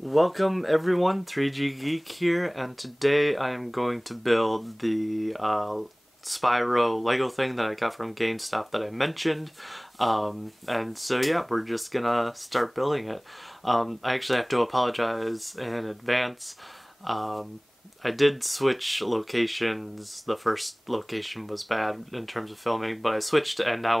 Welcome everyone, 3G Geek here, and today I am going to build the uh, Spyro Lego thing that I got from GameStop that I mentioned. Um, and so yeah, we're just gonna start building it. Um, I actually have to apologize in advance. Um, I did switch locations. The first location was bad in terms of filming, but I switched and now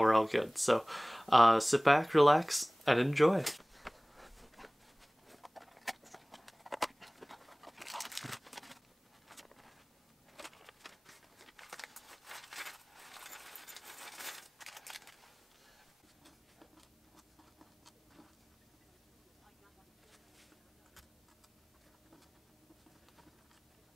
we're all good. So uh, sit back, relax, and enjoy.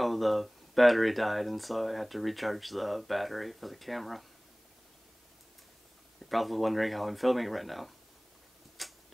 Oh, the battery died and so I had to recharge the battery for the camera. You're probably wondering how I'm filming right now.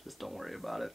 Just don't worry about it.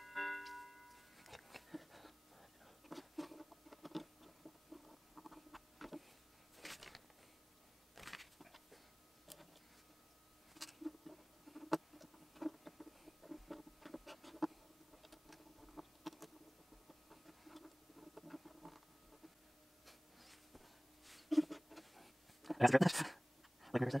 Like I.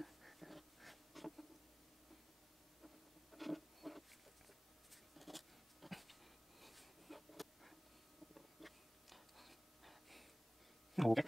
Okay.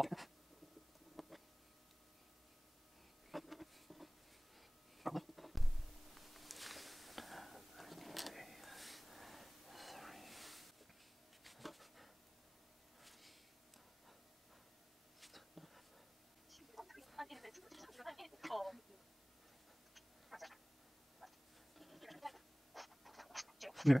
Yeah.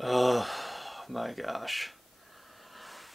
Oh my gosh.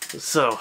So,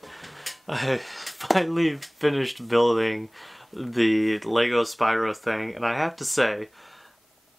I finally finished building the Lego Spyro thing, and I have to say,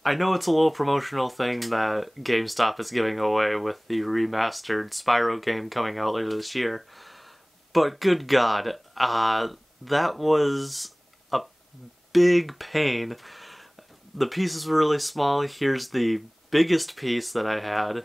I know it's a little promotional thing that GameStop is giving away with the remastered Spyro game coming out later this year, but good god, uh, that was a big pain. The pieces were really small. Here's the biggest piece that I had,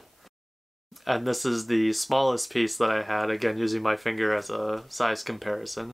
and this is the smallest piece that I had, again using my finger as a size comparison.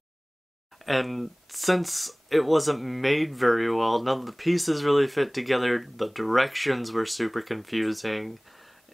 And since it wasn't made very well, none of the pieces really fit together, the directions were super confusing.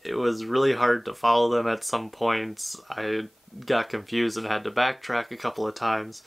It was really hard to follow them at some points. I got confused and had to backtrack a couple of times.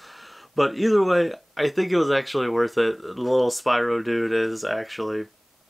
But either way, I think it was actually worth it. The little Spyro dude is actually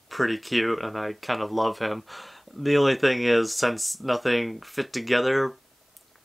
pretty cute and I kind of love him. The only thing is, since nothing fit together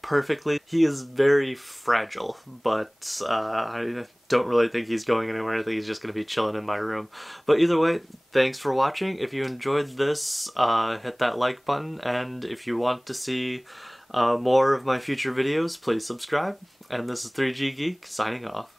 perfectly, he is very fragile, but uh, I don't really think he's going anywhere. I think he's just going to be chilling in my room. But either way, thanks for watching. If you enjoyed this, uh, hit that like button, and if you want to see uh, more of my future videos, please subscribe. And this is 3G Geek, signing off.